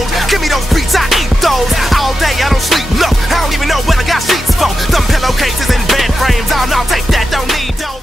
cold. Give me those beats, I eat those. All day, I don't sleep, no. I don't even know what I got sheets for. Them pillowcases and bed frames, I'll take that, don't need those.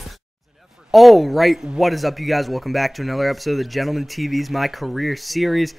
Alright, what is up, you guys? Welcome back to another episode of the Gentlemen TV's My Career Series.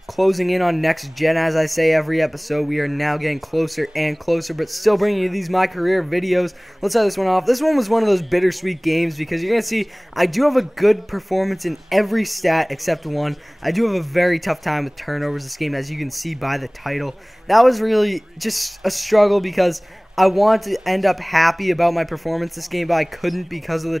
Closing in on next gen, as I say every episode. We are now getting closer and closer, but still bringing you these My Career videos. Let's start this one off. This one was one of those bittersweet games because you're going to see I do have a good performance in every stat except one. I do have a very tough time with turnovers this game, as you can see by the title. That was really just a struggle because I wanted to end up happy about my performance this game, but I couldn't because of the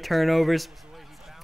turnovers.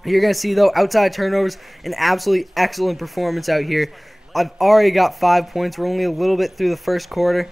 You're going to see, though, outside turnovers, an absolutely excellent performance out here. I've already got five points. We're only a little bit through the first quarter.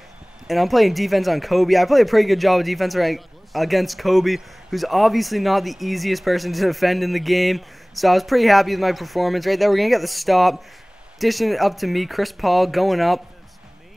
And I'm playing defense on Kobe. I play a pretty good job of defense right against Kobe, who's obviously not the easiest person to defend in the game. So I was pretty happy with my performance right there. We're going to get the stop. Dishing it up to me. Chris Paul going up.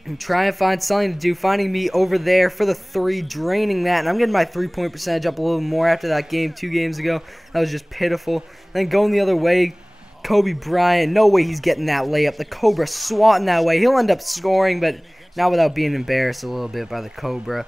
And trying to find something to do. Finding me over there for the three. Draining that. And I'm getting my three-point percentage up a little more after that game two games ago. That was just pitiful. Then going the other way. Kobe Bryant, no way he's getting that layup. The Cobra swatting that way. He'll end up scoring, but not without being embarrassed a little bit by the Cobra.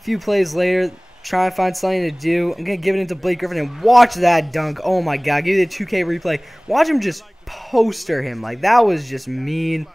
A few plays later, trying to find something to do. I'm going to give it into Blake Griffin and watch that dunk. Oh my god, give me the 2K replay. Watch him just poster him. Like, that was just mean.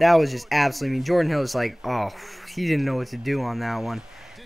That was just absolutely mean. Jordan Hill is like, oh, he didn't know what to do on that one.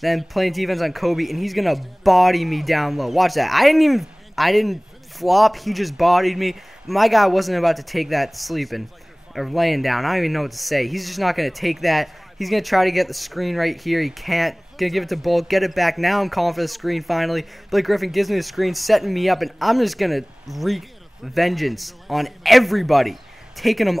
Then playing defense on Kobe, and he's going to body me down low. Watch that. I didn't even, I didn't flop. He just bodied me. My guy wasn't about to take that sleeping or laying down. I don't even know what to say. He's just not going to take that. He's going to try to get the screen right here. He can't. Going to give it to Bulk. Get it back. Now I'm calling for the screen finally. Blake Griffin gives me the screen, setting me up, and I'm just going to wreak vengeance on everybody. Taking them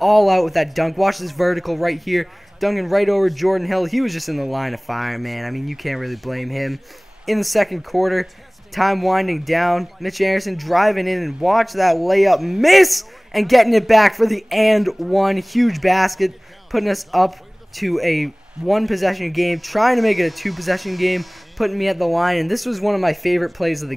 all out with that dunk. Watch this vertical right here. Dunking right over Jordan Hill. He was just in the line of fire, man. I mean, you can't really blame him. In the second quarter, Time winding down. Mitch Anderson driving in and watch that layup miss and getting it back for the and one. Huge basket, putting us up to a one possession game, trying to make it a two possession game, putting me at the line. And this was one of my favorite plays of the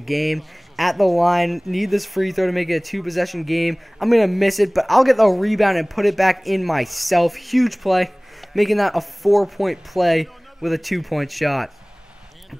game. At the line, need this free throw to make it a two possession game. I'm going to miss it, but I'll get the rebound and put it back in myself. Huge play, making that a four point play with a two point shot.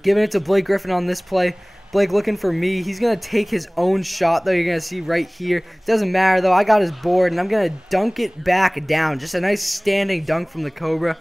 Giving it to Blake Griffin on this play. Blake looking for me. He's going to take his own shot, though. You're going to see right here. Doesn't matter, though. I got his board, and I'm going to dunk it back down. Just a nice standing dunk from the Cobra.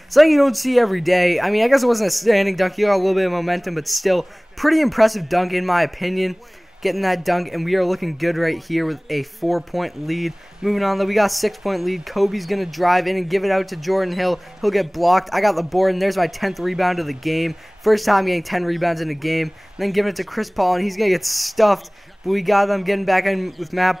Something you don't see every day. I mean, I guess it wasn't a standing dunk. He got a little bit of momentum, but still, pretty impressive dunk in my opinion getting that dunk, and we are looking good right here with a four-point lead. Moving on, though, we got six-point lead. Kobe's going to drive in and give it out to Jordan Hill. He'll get blocked. I got the board, and there's my 10th rebound of the game. First time getting 10 rebounds in a game. Then giving it to Chris Paul, and he's going to get stuffed. But we got them getting back in with Matt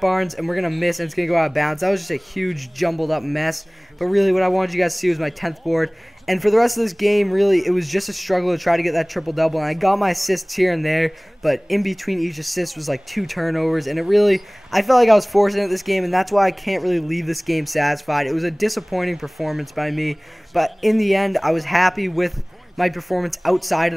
Barnes, and we're going to miss, and it's going to go out of bounds. That was just a huge, jumbled up mess. But really, what I wanted you guys to see was my 10th board. And for the rest of this game, really, it was just a struggle to try to get that triple-double. And I got my assists here and there, but in between each assist was like two turnovers. And it really, I felt like I was forcing it this game, and that's why I can't really leave this game satisfied. It was a disappointing performance by me. But in the end, I was happy with my performance outside of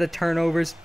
the turnovers.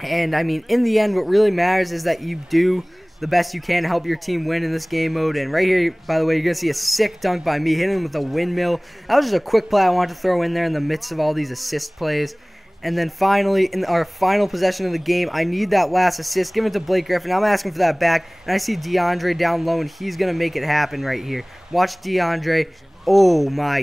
And, I mean, in the end, what really matters is that you do the best you can to help your team win in this game mode. And right here, by the way, you're going to see a sick dunk by me, hitting him with a windmill. That was just a quick play I wanted to throw in there in the midst of all these assist plays. And then finally, in our final possession of the game, I need that last assist. Give it to Blake Griffin. I'm asking for that back. And I see DeAndre down low, and he's going to make it happen right here. Watch DeAndre. Oh, my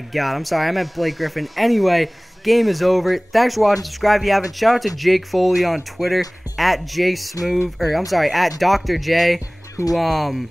God. I'm sorry. I meant Blake Griffin. Anyway, game is over. Thanks for watching. Subscribe if you haven't. Shout out to Jake Foley on Twitter at J Smooth, or I'm sorry, at Dr. J, who um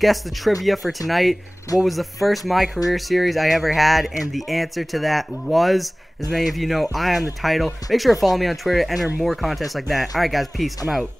guessed the trivia for tonight. What was the first My Career series I ever had? And the answer to that was, as many of you know, I am the title. Make sure to follow me on Twitter, enter more contests like that. Alright guys, peace. I'm out.